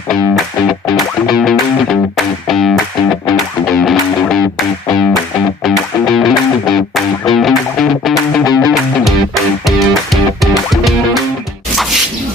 Thank you.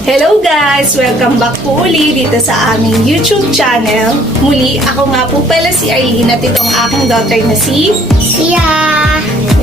Hello guys! Welcome back po uli dito sa aming YouTube channel. Muli, ako nga po pala si Aileen at itong aking daughter na si... Sia!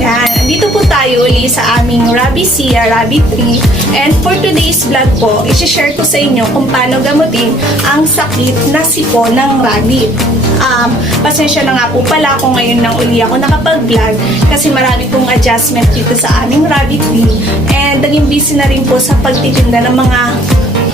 Yan, andito po tayo uli sa aming Rabbit Sia, Rabbit 3. And for today's vlog po, isi-share ko sa inyo kung paano gamutin ang sakit na sipo ng rabbit. Um, pasensya na nga po pala kung ngayon nang uli ako nakapag-vlog kasi marami pong adjustment dito sa aming rabbit wheel. And naging busy na rin po sa pagtitinda ng mga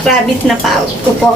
rabbit na pouch ko po.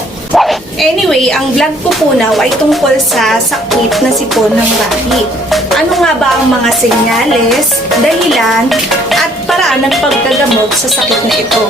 Anyway, ang vlog ko po now ay tungkol sa sakit na sipon ng rabbit. Ano nga ba ang mga senyales, dahilan, at paraan ng paggagamot sa sakit na ito?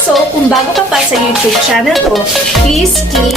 So, kung bago ka pa sa YouTube channel ko, please click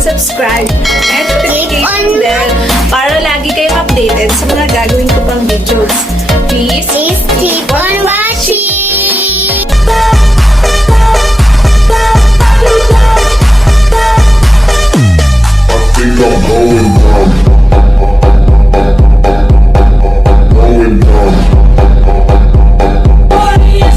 subscribe and notification bell para lagi kayong updated sa mga gagawin ko pang videos. Please, Please keep on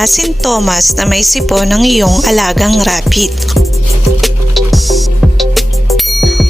mga sintomas na may sipon ng iyong alagang rabbit.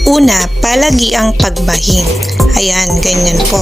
Una, palagi ang pagbahin. Ayan, ganyan po.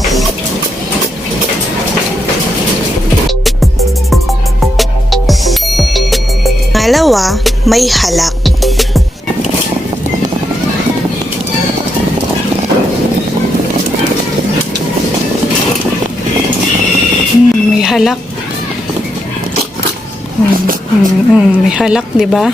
Pangalawa, may halak. may halak. Mm, mm, mm, may halak, di ba?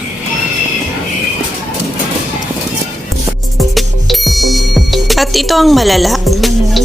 At ito ang malala.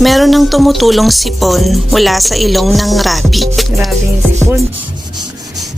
Meron ng tumutulong sipon mula sa ilong ng rabbit. Grabe yung sipon.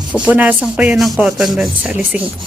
Pupunasan ko yan ng cotton bud sa alising ko.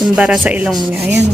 Yung bara sa ilong niya. Ayan.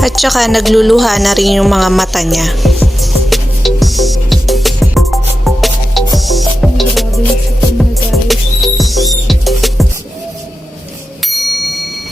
At saka nagluluha na rin yung mga mata niya.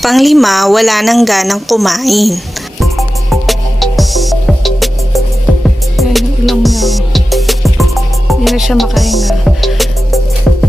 Panglima, wala nang ganang kumain. Yung ilong niya. Hindi na siya makahinga.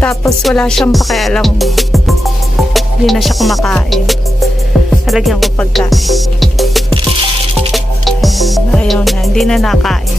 Tapos wala siyang pakialam. Hindi na siya kumakain. Talagyan ko pagkain. Ayan, ayaw na. Hindi na nakain.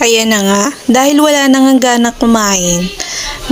Ayan na nga, dahil wala nang gana kumain,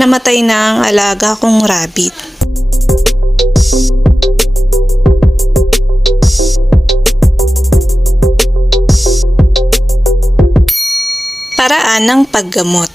namatay na ang alaga kong rabbit. Paraan ng paggamot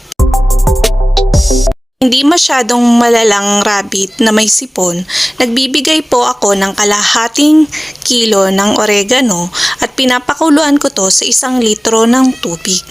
Hindi masyadong malalang rabbit na may sipon, nagbibigay po ako ng kalahating kilo ng oregano at pinapakuluan ko to sa isang litro ng tubig.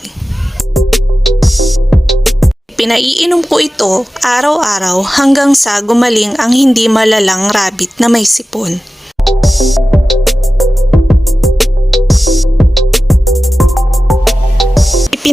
Pinaiinom ko ito araw-araw hanggang sa gumaling ang hindi malalang rabbit na may sipon.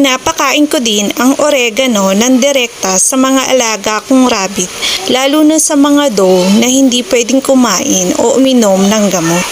Ipinapakain ko din ang oregano ng direkta sa mga alaga kong rabbit, lalo na sa mga doe na hindi pwedeng kumain o uminom ng gamot.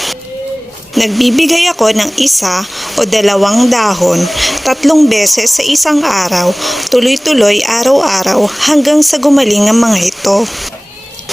Nagbibigay ako ng isa o dalawang dahon tatlong beses sa isang araw, tuloy-tuloy araw-araw hanggang sa gumaling ang mga ito.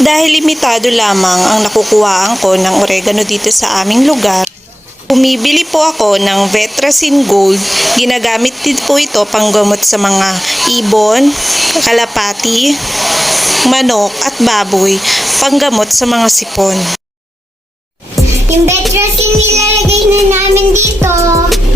Dahil limitado lamang ang nakukuhaan ko ng oregano dito sa aming lugar, Bumibili po ako ng Vetracin Gold. Ginagamit din po ito panggamot sa mga ibon, kalapati, manok at baboy, panggamot sa mga sipon. Yung betrasin nilalagay na namin dito.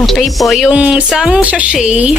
Okay po, yung isang sachet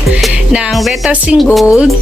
ng Vetacin Gold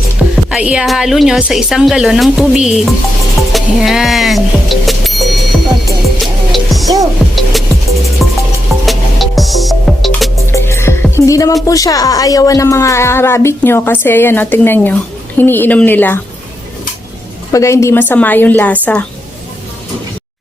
ay ihahalo nyo sa isang galon ng tubig. Ayan. Naman po siya aayawan ng mga rabbit nyo kasi ayan o, tingnan nyo. Hiniinom nila. Baga hindi masama yung lasa.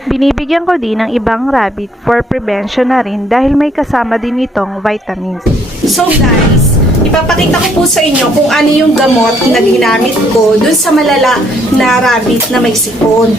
Binibigyan ko din ng ibang rabbit for prevention na rin dahil may kasama din itong vitamins. So guys, ipapakita ko po sa inyo kung ano yung gamot na ginamit ko dun sa malala na rabbit na may sipon.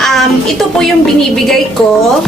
Um, ito po yung binibigay ko.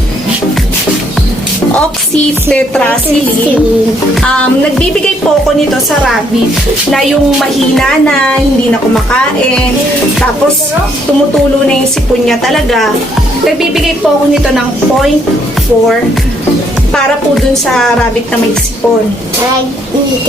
Oxytetracycline. Um, nagbibigay po ako nito sa rabbit na yung mahina na, hindi na kumakain, tapos tumutulo na yung sipon niya talaga. Nagbibigay po ako nito ng 0.4 para po dun sa rabbit na may sipon.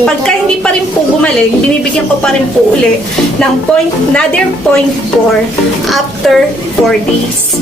Pagka hindi pa rin po gumaling, binibigyan ko pa rin po uli ng point, another 0.4 after 4 days.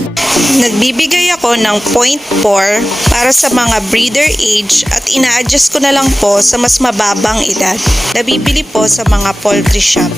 Nagbibigay ako ng 0.4 para sa mga breeder age at ina-adjust ko na lang po sa mas mababang edad. Nabibili po sa mga poultry shop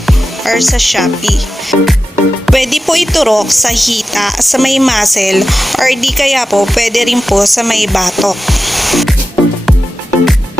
or sa Shopee. Pwede po iturok sa hita, sa may muscle, or di kaya po pwede rin po sa may batok.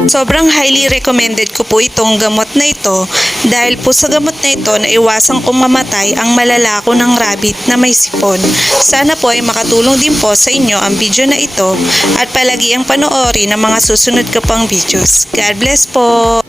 Sobrang highly recommended ko po itong gamot na ito dahil po sa gamot na ito na iwasang kong mamatay ang malalako ng rabbit na may sipon. Sana po ay makatulong din po sa inyo ang video na ito at palagi ang panoorin ng mga susunod ko pang videos. God bless po!